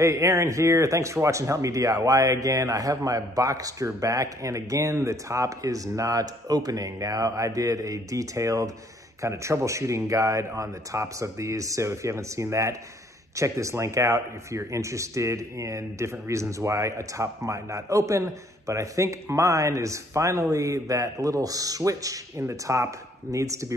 Hey, Aaron here. Thanks for watching Help Me DIY again. I have my Boxster back and again, the top is not opening. Now, I did a detailed kind of troubleshooting guide on the tops of these. So if you haven't seen that, check this link out if you're interested in different reasons why a top might not open. But I think mine is finally that little switch in the top needs to be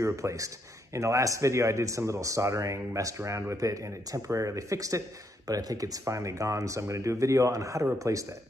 replaced. In the last video, I did some little soldering, messed around with it, and it temporarily fixed it, but I think it's finally gone. So I'm gonna do a video on how to replace that.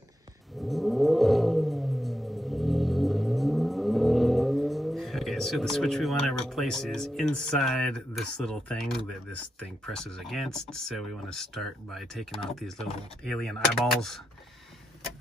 Okay, so the switch we wanna replace is inside this little thing that this thing presses against. So we wanna start by taking off these little alien eyeballs.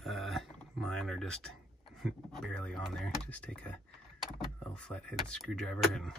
Uh, mine are just barely on there. Just take a little flathead screwdriver and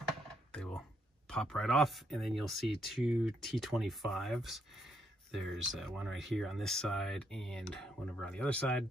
they will pop right off and then you'll see two T25s. There's uh, one right here on this side and one over on the other side.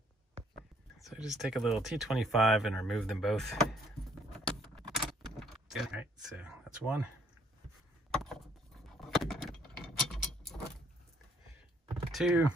So just take a little T25 and remove them both. All right, so that's one. Two.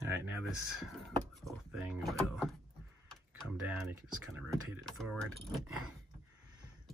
All right, now this little thing will come down. You can just kind of rotate it forward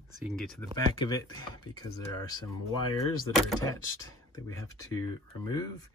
so you can get to the back of it because there are some wires that are attached that we have to remove.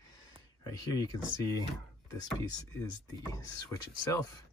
Right here you can see this piece is the switch itself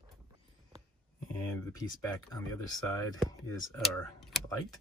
and the piece back on the other side is our light.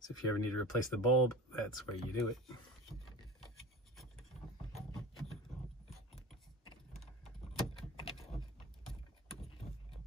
So if you ever need to replace the bulb, that's where you do it.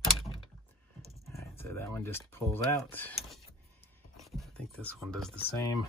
All right, so that one just pulls out. I think this one does the same.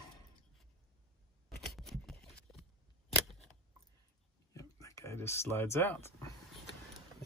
Yep, that guy just slides out.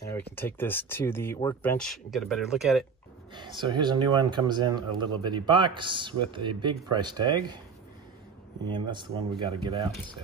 Now we can take this to the workbench and get a better look at it. So here's a new one, comes in a little bitty box with a big price tag. And that's the one we gotta get out, so.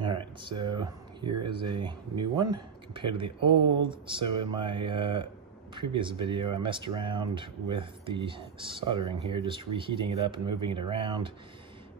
All right, so here is a new one compared to the old. So in my uh, previous video, I messed around with the soldering here, just reheating it up and moving it around.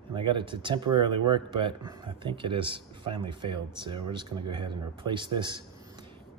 And I got it to temporarily work, but I think it has finally failed. So we're just gonna go ahead and replace this.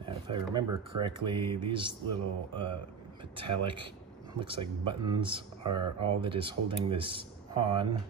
Now, if I remember correctly, these little uh, metallic, looks like buttons are all that is holding this on.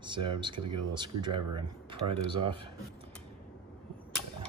So I'm just gonna get a little screwdriver and pry those off.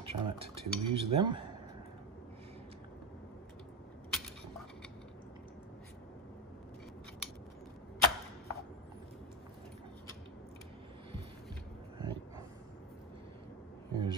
Try not to lose them.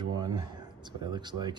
One. That's what it looks like.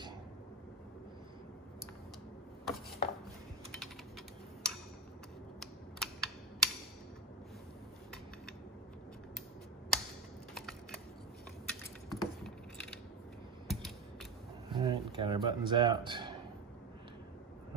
All right, got our buttons out.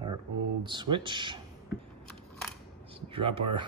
Our old switch. Let's drop our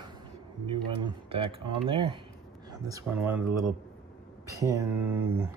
new one back on there. This one, one of the little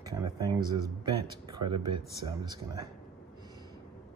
kind of things is bent quite a bit, so I'm just gonna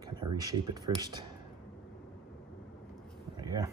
kind of reshape it first. There we go.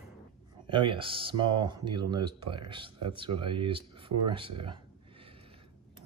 Oh yes, small needle nose pliers. That's what I used before, so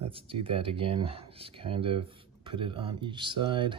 let's do that again. Just kind of put it on each side.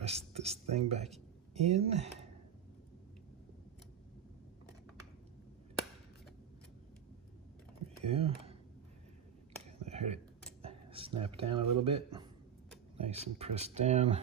press this thing back in. Yeah. I heard it snap down a little bit. Nice and pressed down.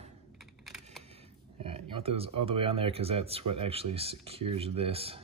All right, you want those all the way on there because that's what actually secures this.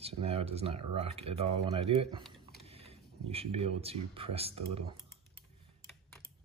So now it does not rock at all when I do it. You should be able to press the little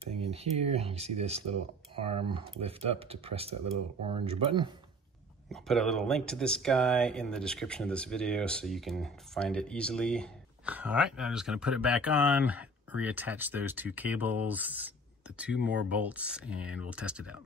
thing in here. You see this little arm lift up to press that little orange button. I'll put a little link to this guy in the description of this video so you can find it easily. All right, I'm just gonna put it back on, reattach those two cables, the two more bolts, and we'll test it out.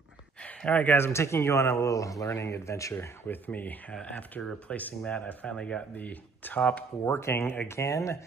All right, guys, I'm taking you on a little learning adventure with me. Uh, after replacing that, I finally got the top working again.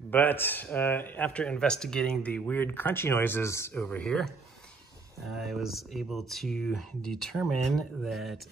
But uh, after investigating the weird crunchy noises over here, I was able to determine that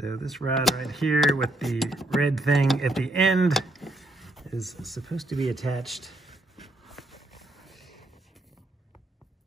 so this rod right here with the red thing at the end is supposed to be attached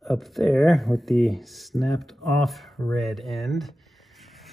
up there with the snapped off red end.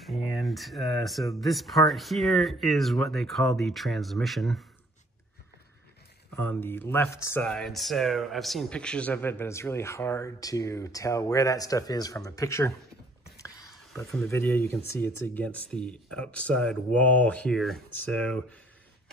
And uh, so this part here is what they call the transmission on the left side. So I've seen pictures of it, but it's really hard to tell where that stuff is from a picture. But from the video, you can see it's against the outside wall here. So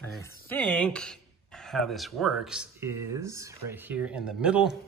I think how this works is right here in the middle,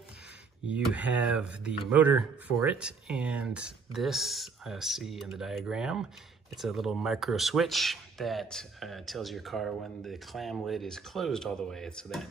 you have the motor for it. And this I see in the diagram, it's a little micro switch that uh, tells your car when the clam lid is closed all the way. So that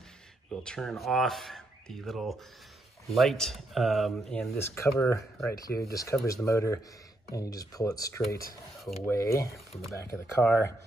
will turn off the little light. Um, and this cover right here just covers the motor and you just pull it straight away from the back of the car.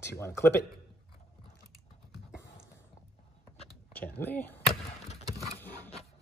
So you want to clip it gently.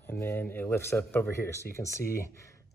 And then it lifts up over here. So you can see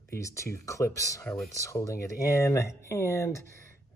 these two clips are what's holding it in and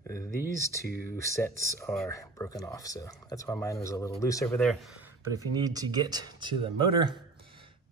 these two sets are broken off. So that's why mine was a little loose over there. But if you need to get to the motor,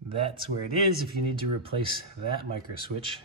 that's where it is. If you need to replace that micro switch,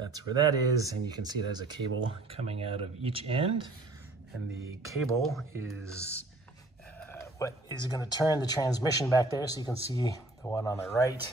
that's where that is. And you can see it has a cable coming out of each end. And the cable is uh, what is gonna turn the transmission back there. So you can see the one on the right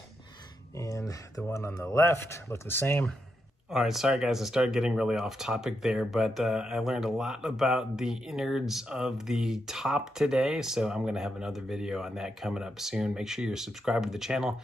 and the one on the left look the same. All right, sorry guys, I started getting really off topic there, but uh, I learned a lot about the innards of the top today, so I'm gonna have another video on that coming up soon. Make sure you're subscribed to the channel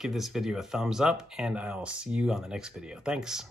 give this video a thumbs up, and I'll see you on the next video. Thanks.